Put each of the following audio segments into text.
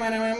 Mas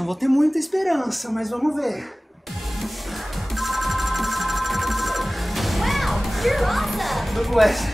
Não vou ter muita esperança, mas vamos ver. Wow, you're awesome! Vamos essa.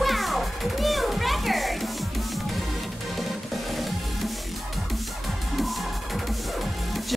Wow, new record!